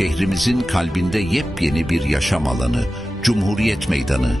şehrimizin kalbinde yepyeni bir yaşam alanı, Cumhuriyet Meydanı.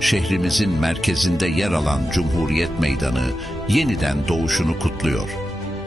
Şehrimizin merkezinde yer alan Cumhuriyet Meydanı yeniden doğuşunu kutluyor.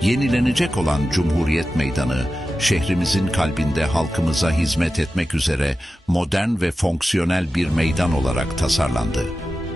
Yenilenecek olan Cumhuriyet Meydanı, şehrimizin kalbinde halkımıza hizmet etmek üzere modern ve fonksiyonel bir meydan olarak tasarlandı.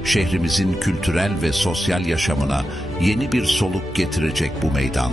Şehrimizin kültürel ve sosyal yaşamına yeni bir soluk getirecek bu meydan,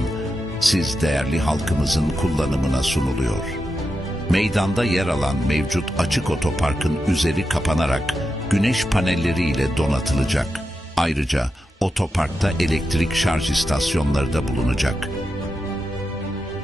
siz değerli halkımızın kullanımına sunuluyor. Meydanda yer alan mevcut açık otoparkın üzeri kapanarak güneş panelleriyle donatılacak. Ayrıca otoparkta elektrik şarj istasyonları da bulunacak.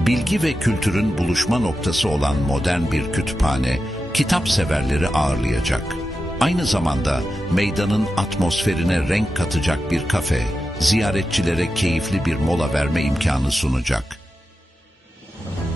Bilgi ve kültürün buluşma noktası olan modern bir kütüphane, kitap severleri ağırlayacak. Aynı zamanda meydanın atmosferine renk katacak bir kafe, ziyaretçilere keyifli bir mola verme imkanı sunacak.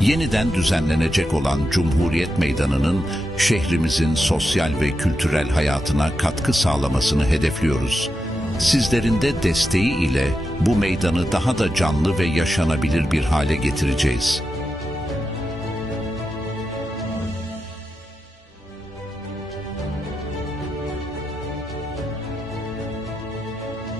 Yeniden düzenlenecek olan Cumhuriyet Meydanı'nın şehrimizin sosyal ve kültürel hayatına katkı sağlamasını hedefliyoruz. Sizlerin de desteği ile bu meydanı daha da canlı ve yaşanabilir bir hale getireceğiz.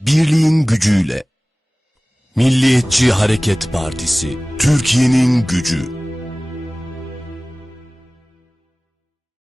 Birliğin gücüyle. Milliyetçi Hareket Partisi, Türkiye'nin gücü.